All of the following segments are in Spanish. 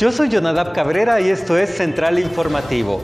Yo soy Jonadab Cabrera y esto es Central Informativo.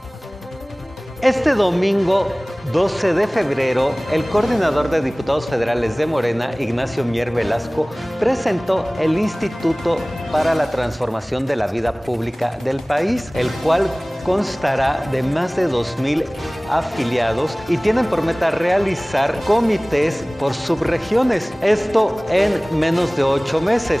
Este domingo 12 de febrero, el coordinador de diputados federales de Morena, Ignacio Mier Velasco, presentó el Instituto para la Transformación de la Vida Pública del país, el cual constará de más de 2.000 afiliados y tienen por meta realizar comités por subregiones. Esto en menos de ocho meses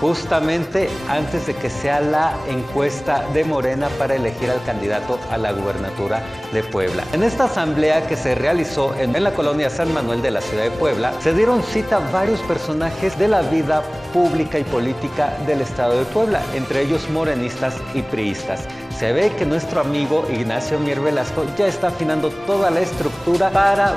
justamente antes de que sea la encuesta de Morena para elegir al candidato a la gubernatura de Puebla. En esta asamblea que se realizó en, la colonia San Manuel de la ciudad de Puebla, se dieron cita varios personajes de la vida pública y política del estado de Puebla, entre ellos morenistas y priistas se ve que nuestro amigo Ignacio Mier Velasco ya está afinando toda la estructura para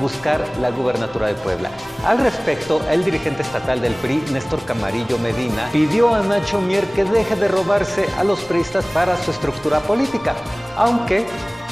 buscar la gubernatura de Puebla. Al respecto, el dirigente estatal del PRI, Néstor Camarillo Medina, a Nacho Mier que deje de robarse a los priistas para su estructura política, aunque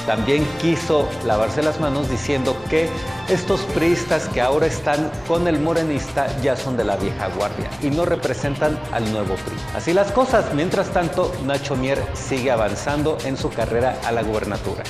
también quiso lavarse las manos diciendo que estos priistas que ahora están con el morenista ya son de la vieja guardia y no representan al nuevo PRI. Así las cosas, mientras tanto, Nacho Mier sigue avanzando en su carrera a la gubernatura.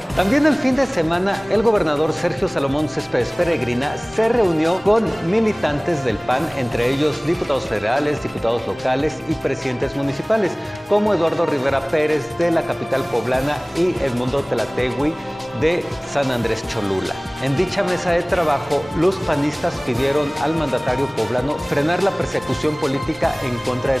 También el fin de semana, el gobernador Sergio Salomón Céspedes Peregrina se reunió con militantes del PAN, entre ellos diputados federales, diputados locales y presidentes municipales, como Eduardo Rivera Pérez de la capital poblana y Edmundo Telategui de San Andrés Cholula. En dicha mesa de trabajo, los panistas pidieron al mandatario poblano frenar la persecución política en contra de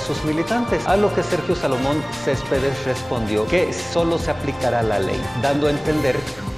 sus militantes, a lo que Sergio Salomón Céspedes respondió que solo se aplicará la ley, dando a entender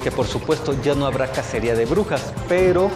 que por supuesto ya no habrá cacería de brujas, pero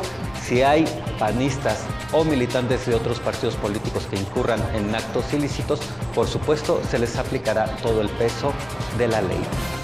si hay panistas o militantes de otros partidos políticos que incurran en actos ilícitos, por supuesto se les aplicará todo el peso de la ley.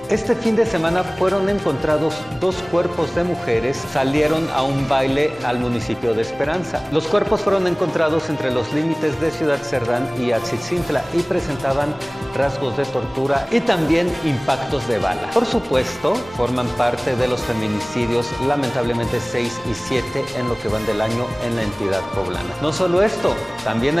Este fin de semana fueron encontrados dos cuerpos de mujeres, salieron a un baile al municipio de Esperanza. Los cuerpos fueron encontrados entre los límites de Ciudad Cerdán y Atzitzintla y presentaban rasgos de tortura y también impactos de bala. Por supuesto, forman parte de los feminicidios, lamentablemente 6 y 7 en lo que van del año en la entidad poblana. No solo esto, también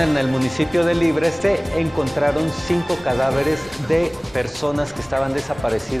en el municipio de Libre se encontraron cinco cadáveres de personas que estaban desaparecidas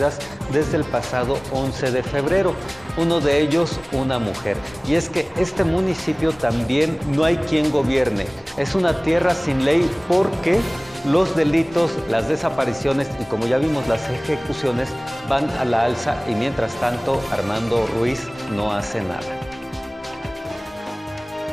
desde el pasado 11 de febrero, uno de ellos una mujer. Y es que este municipio también no hay quien gobierne, es una tierra sin ley porque los delitos, las desapariciones y como ya vimos las ejecuciones van a la alza y mientras tanto Armando Ruiz no hace nada.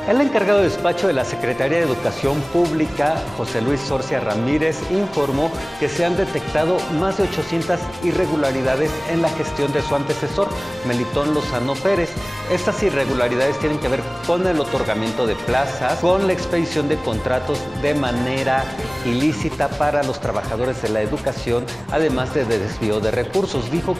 El encargado de despacho de la Secretaría de Educación Pública, José Luis Sorcia Ramírez, informó que se han detectado más de 800 irregularidades en la gestión de su antecesor, Melitón Lozano Pérez. Estas irregularidades tienen que ver con el otorgamiento de plazas, con la expedición de contratos de manera ilícita para los trabajadores de la educación, además de desvío de recursos. Dijo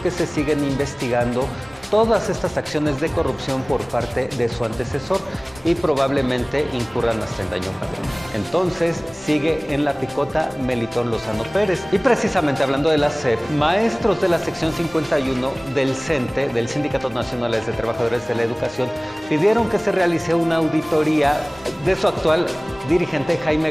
que se siguen investigando todas estas acciones de corrupción por parte de su antecesor y probablemente incurran hasta el daño patrimonial. Entonces sigue en la picota Melitón Lozano Pérez. Y precisamente hablando de la SEP, maestros de la sección 51 del CENTE, del Sindicato Nacionales de Trabajadores de la Educación, pidieron que se realice una auditoría de su actual dirigente Jaime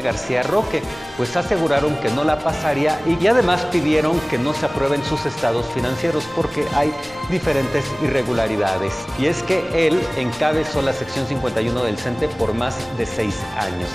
García Roque, pues aseguraron que no la pasaría y, además pidieron que no se aprueben sus estados financieros porque hay diferentes irregularidades. Y es que él encabezó la sección 51 del CENTE por más de seis años.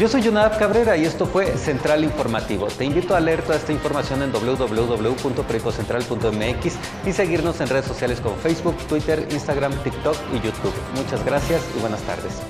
Yo soy Jonadab Cabrera y esto fue Central Informativo. Te invito a leer toda esta información en www.pericocentral.mx y seguirnos en redes sociales como Facebook, Twitter, Instagram, TikTok y YouTube. Muchas gracias y buenas tardes.